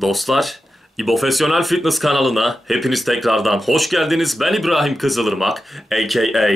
Dostlar, İbofesyonel Fitness kanalına hepiniz tekrardan hoş geldiniz. Ben İbrahim Kızılırmak, a.k.a.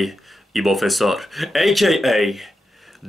İbofesör, a.k.a.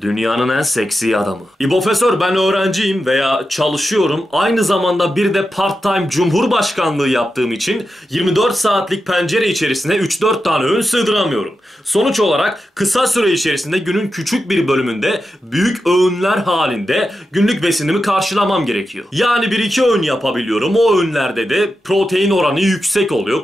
Dünyanın en seksi adamı. İbofesör ben öğrenciyim veya çalışıyorum. Aynı zamanda bir de part-time cumhurbaşkanlığı yaptığım için 24 saatlik pencere içerisine 3-4 tane öğün sığdıramıyorum. Sonuç olarak kısa süre içerisinde günün küçük bir bölümünde büyük öğünler halinde günlük besinimi karşılamam gerekiyor. Yani bir iki öğün yapabiliyorum. O öğünlerde de protein oranı yüksek oluyor.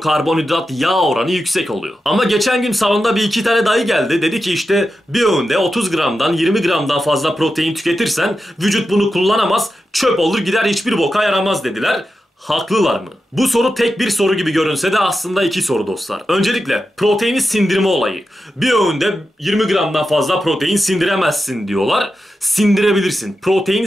Karbonhidrat yağ oranı yüksek oluyor. Ama geçen gün salonda bir iki tane dayı geldi. Dedi ki işte bir öğünde 30 gramdan 20 gramdan fazla protein tüketirsen vücut bunu kullanamaz, çöp olur gider hiçbir boka yaramaz dediler. Haklılar mı? Bu soru tek bir soru gibi görünse de aslında iki soru dostlar. Öncelikle proteini sindirme olayı. Bir öğünde 20 gramdan fazla protein sindiremezsin diyorlar. Sindirebilirsin. Protein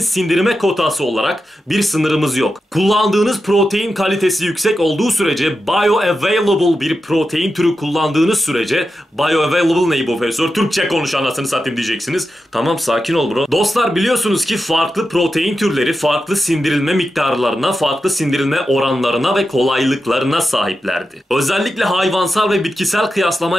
sindirme kotası olarak bir sınırımız yok. Kullandığınız protein kalitesi yüksek olduğu sürece bioavailable bir protein türü kullandığınız sürece bioavailable neyi profesör? Türkçe konuş anasını satayım diyeceksiniz. Tamam sakin ol bro. Dostlar biliyorsunuz ki farklı protein türleri farklı sindirilme miktarlarına, farklı sindirilme oranlarına ve kolaylıklarına sahiplerdi. Özellikle hayvansal ve bitkisel kıyaslama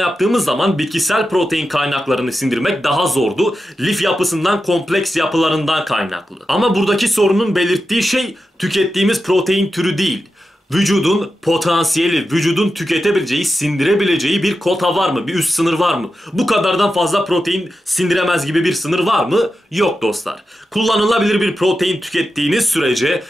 yaptığımız zaman bitkisel protein kaynaklarını sindirmek daha zordu. Lif yapısından kompleks yapılarından kaynaklı. Ama buradaki sorunun belirttiği şey tükettiğimiz protein türü değil. Vücudun potansiyeli, vücudun tüketebileceği, sindirebileceği bir kota var mı? Bir üst sınır var mı? Bu kadardan fazla protein sindiremez gibi bir sınır var mı? Yok dostlar. Kullanılabilir bir protein tükettiğiniz sürece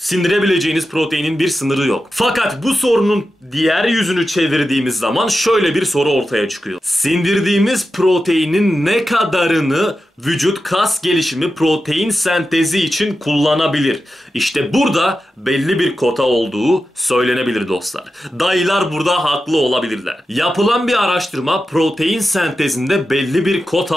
sindirebileceğiniz proteinin bir sınırı yok. Fakat bu sorunun diğer yüzünü çevirdiğimiz zaman şöyle bir soru ortaya çıkıyor. Sindirdiğimiz proteinin ne kadarını vücut kas gelişimi protein sentezi için kullanabilir? İşte burada belli bir kota olduğu söylenebilir dostlar. Dayılar burada haklı olabilirler. Yapılan bir araştırma protein sentezinde belli bir kota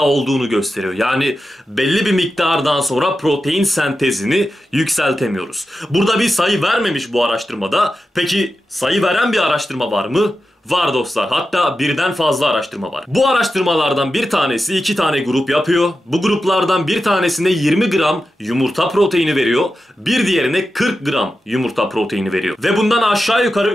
olduğunu gösteriyor. Yani belli bir miktardan sonra protein sentezini yükseltemiyoruz. Burada bir sayı vermemiş bu araştırmada. Peki sayı veren bir araştırma var mı? Var dostlar. Hatta birden fazla araştırma var. Bu araştırmalardan bir tanesi iki tane grup yapıyor. Bu gruplardan bir tanesine 20 gram yumurta proteini veriyor. Bir diğerine 40 gram yumurta proteini veriyor. Ve bundan aşağı yukarı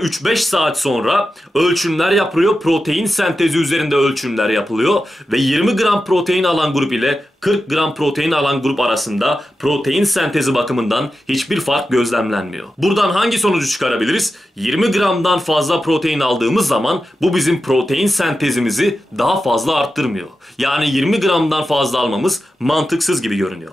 3-5 saat sonra ölçümler yapılıyor. Protein sentezi üzerinde ölçümler yapılıyor. Ve 20 gram protein alan grup ile 40 gram protein alan grup arasında protein sentezi bakımından hiçbir fark gözlemlenmiyor. Buradan hangi sonucu çıkarabiliriz? 20 gramdan fazla protein aldığımız zaman bu bizim protein sentezimizi daha fazla arttırmıyor. Yani 20 gramdan fazla almamız mantıksız gibi görünüyor.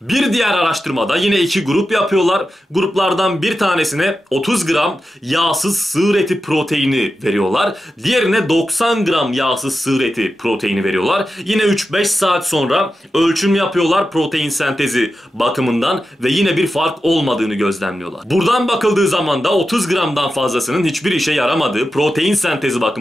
Bir diğer araştırmada yine iki grup yapıyorlar. Gruplardan bir tanesine 30 gram yağsız sığır eti proteini veriyorlar. Diğerine 90 gram yağsız sığır eti proteini veriyorlar. Yine 3-5 saat sonra ölçüm yapıyorlar protein sentezi bakımından ve yine bir fark olmadığını gözlemliyorlar. Buradan bakıldığı zaman da 30 gramdan fazlasının hiçbir işe yaramadığı, protein sentezi bakımından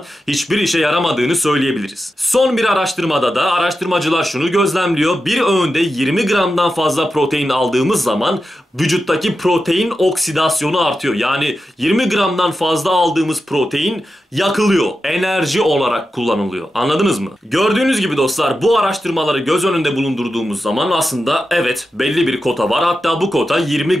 hiçbir işe yaramadığını söyleyebiliriz. Son bir araştırmada da araştırmacılar şunu gözlemliyor. Bir öğünde 20 gramdan fazla protein aldığımız zaman vücuttaki protein oksidasyonu artıyor. Yani 20 gramdan fazla aldığımız protein yakılıyor. Enerji olarak kullanılıyor. Anladınız mı? Gördüğünüz gibi dostlar bu araştırmaları göz önünde bulundurduğumuz zaman aslında evet belli bir kota var. Hatta bu kota 20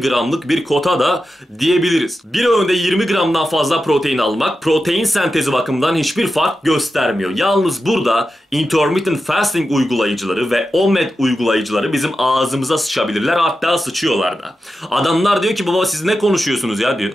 gramlık bir kota da diyebiliriz. Bir öğünde 20 gramdan fazla protein almak protein sentezi bakımından hiçbir fark göstermiyor. Yalnız burada intermittent fasting uygulayıcıları ve OMED uygulayıcıları bizim ağzımıza sıçabilirler. Hatta sıçıyorlar da. Adamlar diyor ki baba siz ne konuşuyorsunuz ya diyor.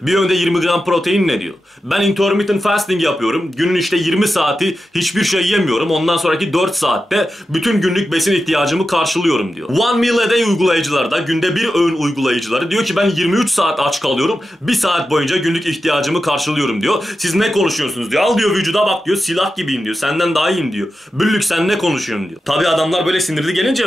Bir önde 20 gram protein ne diyor? Ben intermittent fasting yapıyorum. Günün işte 20 saati hiçbir şey yemiyorum. Ondan sonraki 4 saatte bütün günlük besin ihtiyacımı karşılıyorum diyor. One Meal a Day uygulayıcıları da günde bir öğün uygulayıcıları diyor ki ben 23 saat aç kalıyorum. 1 saat boyunca günlük ihtiyacımı karşılıyorum diyor. Siz ne konuşuyorsunuz diyor. Al diyor vücuda bak diyor silah gibiyim diyor. Senden daha iyiyim diyor. Büllük sen ne konuşuyorsun diyor. Tabi adamlar böyle sinirli gelince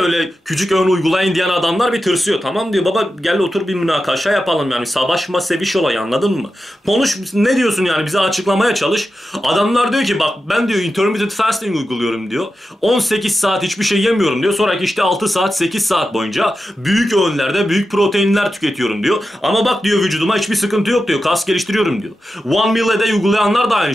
öyle küçük öğün uygulayın diyen adamlar bir tırsıyor. Tamam diyor baba gel otur bir münakaşa yapalım yani savaşma seviş olalım olayı anladın mı? Konuş ne diyorsun yani bize açıklamaya çalış. Adamlar diyor ki bak ben diyor intermittent fasting uyguluyorum diyor. 18 saat hiçbir şey yemiyorum diyor. Sonraki işte 6 saat 8 saat boyunca büyük öğünlerde büyük proteinler tüketiyorum diyor. Ama bak diyor vücuduma hiçbir sıkıntı yok diyor. Kas geliştiriyorum diyor. One meal a day uygulayanlar da aynı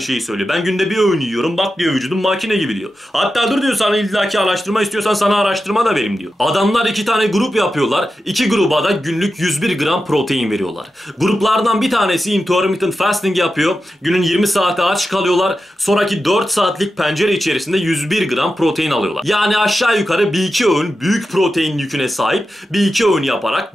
şeyi söylüyor. Ben günde bir öğün yiyorum. Bak diyor vücudum makine gibi diyor. Hatta dur diyor sana illaki araştırma istiyorsan sana araştırma da vereyim diyor. Adamlar iki tane grup yapıyorlar. İki gruba da günlük 101 gram protein veriyorlar. Gruplardan bir tanesi intermittent fasting yapıyor. Günün 20 saati aç kalıyorlar. Sonraki 4 saatlik pencere içerisinde 101 gram protein alıyorlar. Yani aşağı yukarı bir iki öğün büyük protein yüküne sahip bir iki öğün yaparak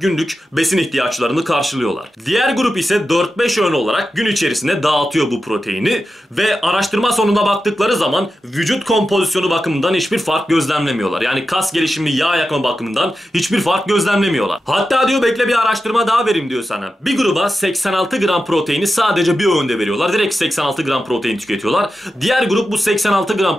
günlük besin ihtiyaçlarını karşılıyorlar. Diğer grup ise 4-5 öğün olarak gün içerisinde dağıtıyor bu proteini ve araştırma sonunda baktıkları zaman vücut kompozisyonu bakımından hiçbir fark gözlemlemiyorlar. Yani kas gelişimi, yağ yakma bakımından hiçbir fark gözlemlemiyorlar. Hatta diyor bekle bir araştırma daha vereyim diyor sana. Bir gruba 86 gram proteini sadece bir öğünde veriyorlar. Direkt 86 gram protein tüketiyorlar. Diğer grup bu 86 gram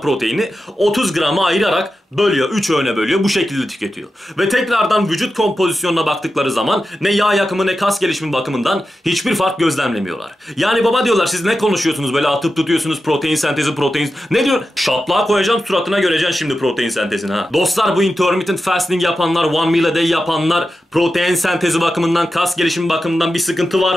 proteini 30 grama ayırarak bölüyor. 3 öğüne bölüyor. Bu şekilde tüketiyor. Ve tekrardan vücut kompozisyonuna baktıkları zaman ne yağ yakımı ne kas gelişimi bakımından hiçbir fark gözlemlemiyorlar. Yani baba diyorlar siz ne konuşuyorsunuz böyle atıp tutuyorsunuz protein sentezi protein. Ne diyor? Şaplığa koyacağım suratına göreceksin şimdi protein sentezini ha. Dostlar bu intermittent fasting yapanlar, one meal a day yapanlar protein sentezi bakımından, kas gelişimi bakımından bir sıkıntı var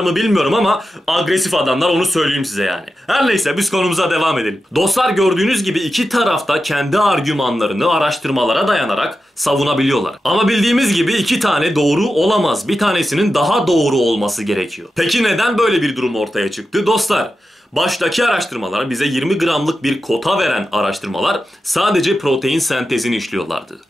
mı bilmiyorum ama agresif adamlar onu söyleyeyim size yani. Her neyse biz konumuza devam edelim. Dostlar gördüğünüz gibi iki tarafta kendi argümanlarını araştırmalara dayanarak savunabiliyorlar. Ama bildiğimiz gibi iki tane doğru olamaz. Bir tanesinin daha doğru olması gerekiyor. Peki neden böyle bir durum ortaya çıktı? Dostlar Baştaki araştırmalar bize 20 gramlık bir kota veren araştırmalar sadece protein sentezini işliyorlardı.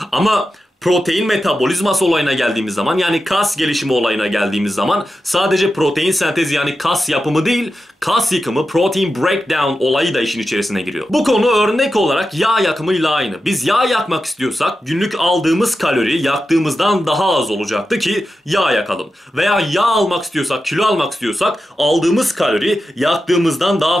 Ama protein metabolizması olayına geldiğimiz zaman yani kas gelişimi olayına geldiğimiz zaman sadece protein sentezi yani kas yapımı değil kas yıkımı protein breakdown olayı da işin içerisine giriyor. Bu konu örnek olarak yağ yakımıyla aynı. Biz yağ yakmak istiyorsak günlük aldığımız kalori yaktığımızdan daha az olacaktı ki yağ yakalım. Veya yağ almak istiyorsak kilo almak istiyorsak aldığımız kalori yaktığımızdan daha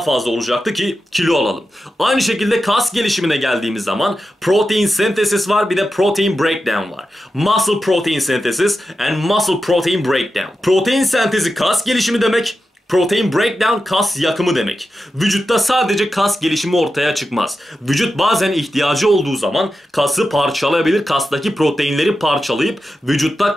fazla olacaktı ki kilo alalım. Aynı şekilde kas gelişimine geldiğimiz zaman protein sentesis var bir de protein breakdown var. Muscle protein synthesis and muscle protein breakdown. Protein sentezi kas gelişimi demek. Protein breakdown kas yakımı demek. Vücutta sadece kas gelişimi ortaya çıkmaz. Vücut bazen ihtiyacı olduğu zaman kası parçalayabilir. Kastaki proteinleri parçalayıp vücutta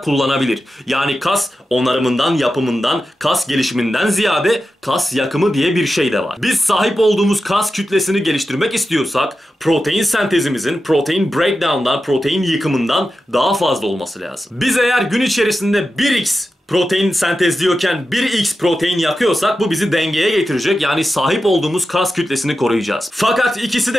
kullanabilir. Yani kas onarımından, yapımından, kas gelişiminden ziyade kas yakımı diye bir şey de var. Biz sahip olduğumuz kas kütlesini geliştirmek istiyorsak protein sentezimizin protein breakdown'dan, protein yıkımından daha fazla olması lazım. Biz eğer gün içerisinde 1x protein sentezliyorken 1x protein yakıyorsak bu bizi dengeye getirecek. Yani sahip olduğumuz kas kütlesini koruyacağız. Fakat ikisi de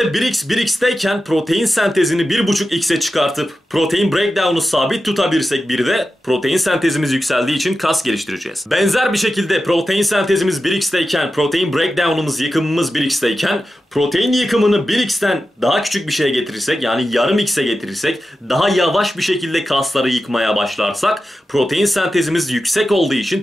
1x 1x'teyken protein sentezini 1.5x'e çıkartıp protein breakdown'u sabit tutabilirsek bir de protein sentezimiz yükseldiği için kas geliştireceğiz. Benzer bir şekilde protein sentezimiz 1x'teyken protein breakdown'umuz yıkımımız 1x'teyken protein yıkımını 1x'ten daha küçük bir şeye getirirsek yani yarım x'e getirirsek daha yavaş bir şekilde kasları yıkmaya başlarsak protein sentezimiz yüksek olduğu için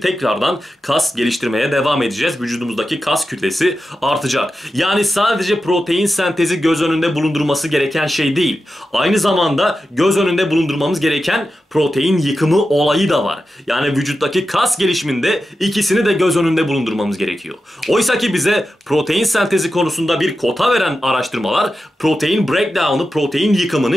tekrardan kas geliştirmeye devam edeceğiz. Vücudumuzdaki kas kütlesi artacak. Yani sadece protein sentezi göz önünde bulundurması gereken şey değil. Aynı zamanda göz önünde bulundurmamız gereken protein yıkımı olayı da var. Yani vücuttaki kas gelişiminde ikisini de göz önünde bulundurmamız gerekiyor. Oysa ki bize protein sentezi konusunda bir kota veren araştırmalar protein breakdown'ı, protein yıkımını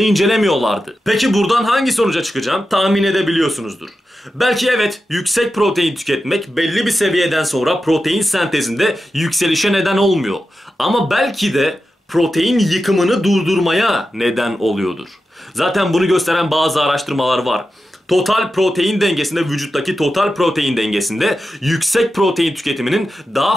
incelemiyorlardı. Peki buradan hangi sonuca çıkacağım? Tahmin edebiliyorsunuzdur. Belki evet yüksek protein tüketmek belli bir seviyeden sonra protein sentezinde yükselişe neden olmuyor. Ama belki de protein yıkımını durdurmaya neden oluyordur. Zaten bunu gösteren bazı araştırmalar var total protein dengesinde vücuttaki total protein dengesinde yüksek protein tüketiminin daha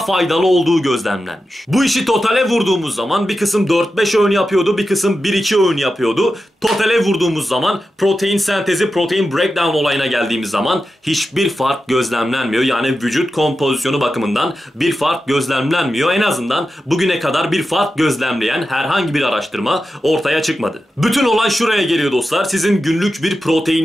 faydalı olduğu gözlemlenmiş. Bu işi totale vurduğumuz zaman bir kısım 4-5 öğün yapıyordu, bir kısım 1-2 öğün yapıyordu. Totale vurduğumuz zaman protein sentezi, protein breakdown olayına geldiğimiz zaman hiçbir fark gözlemlenmiyor. Yani vücut kompozisyonu bakımından bir fark gözlemlenmiyor. En azından bugüne kadar bir fark gözlemleyen herhangi bir araştırma ortaya çıkmadı. Bütün olay şuraya geliyor dostlar. Sizin günlük bir protein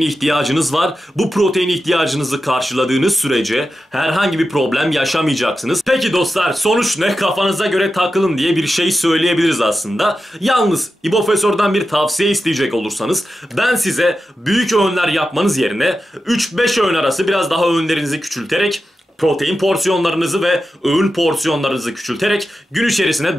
ihtiyacınız ihtiyacınız var. Bu protein ihtiyacınızı karşıladığınız sürece herhangi bir problem yaşamayacaksınız. Peki dostlar sonuç ne kafanıza göre takılın diye bir şey söyleyebiliriz aslında. Yalnız İbofesor'dan bir tavsiye isteyecek olursanız ben size büyük öğünler yapmanız yerine 3-5 öğün arası biraz daha öğünlerinizi küçülterek protein porsiyonlarınızı ve öğün porsiyonlarınızı küçülterek gün içerisine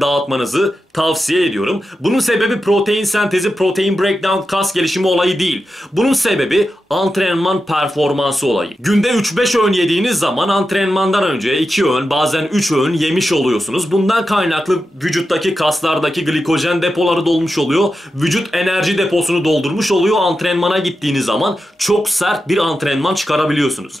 dağıtmanızı tavsiye ediyorum. Bunun sebebi protein sentezi, protein breakdown, kas gelişimi olayı değil. Bunun sebebi antrenman performansı olayı. Günde 3-5 öğün yediğiniz zaman antrenmandan önce 2 öğün bazen 3 öğün yemiş oluyorsunuz. Bundan kaynaklı vücuttaki kaslardaki glikojen depoları dolmuş oluyor. Vücut enerji deposunu doldurmuş oluyor. Antrenmana gittiğiniz zaman çok sert bir antrenman çıkarabiliyorsunuz.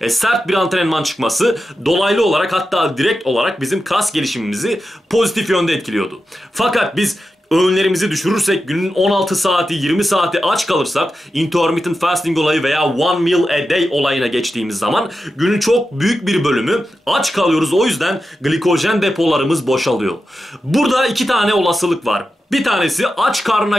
E, sert bir antrenman çıkması dolaylı olarak hatta direkt olarak bizim kas gelişimimizi pozitif yönde etkiliyordu. Fakat biz öğünlerimizi düşürürsek günün 16 saati 20 saati aç kalırsak intermittent fasting olayı veya one meal a day olayına geçtiğimiz zaman günün çok büyük bir bölümü aç kalıyoruz. O yüzden glikojen depolarımız boşalıyor. Burada iki tane olasılık var. Bir tanesi aç karnına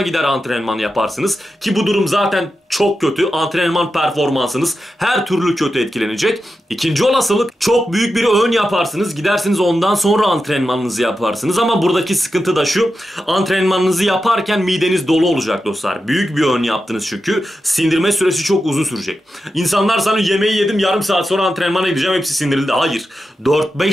gider antrenman yaparsınız ki bu durum zaten çok kötü. Antrenman performansınız her türlü kötü etkilenecek. İkinci olasılık çok büyük bir öğün yaparsınız. Gidersiniz ondan sonra antrenmanınızı yaparsınız. Ama buradaki sıkıntı da şu. Antrenmanınızı yaparken mideniz dolu olacak dostlar. Büyük bir öğün yaptınız çünkü. Sindirme süresi çok uzun sürecek. İnsanlar sana yemeği yedim yarım saat sonra antrenmana gideceğim hepsi sindirildi. Hayır. 4-5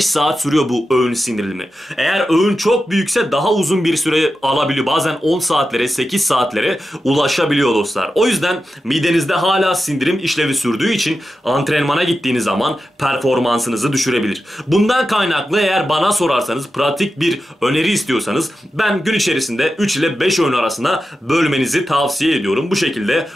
saat sürüyor bu öğün sindirilimi. Eğer öğün çok büyükse daha uzun bir süre alabiliyor. Bazen 10 saatlere 8 saatlere ulaşabiliyor dostlar. O yüzden midenizde hala sindirim işlevi sürdüğü için antrenmana gittiğiniz zaman performansınızı düşürebilir. Bundan kaynaklı eğer bana sorarsanız pratik bir öneri istiyorsanız ben gün içerisinde 3 ile 5 öğün arasında bölmenizi tavsiye ediyorum. Bu şekilde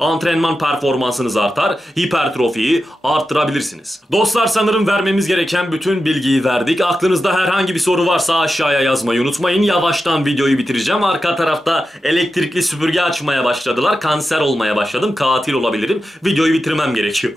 antrenman performansınız artar, hipertrofiyi arttırabilirsiniz. Dostlar sanırım vermemiz gereken bütün bilgiyi verdik. Aklınızda herhangi bir soru varsa aşağıya yazmayı unutmayın. Yavaştan videoyu bitireceğim. Arka tarafta elektrikli süpürge açmaya başladılar. Kanser olmaya başladım. Katil olabilirim. Videoyu bitirmem gerekiyor.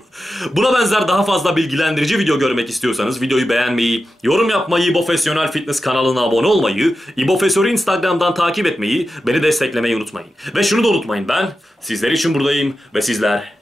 Buna benzer daha fazla bilgilendirici video görmek istiyorsanız videoyu beğenmeyi, yorum yapmayı, İbofesyonel Fitness kanalına abone olmayı, İbofesör'ü Instagram'dan takip etmeyi, beni desteklemeyi unutmayın. Ve şunu da unutmayın ben sizler için buradayım ve sizler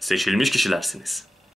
seçilmiş kişilersiniz.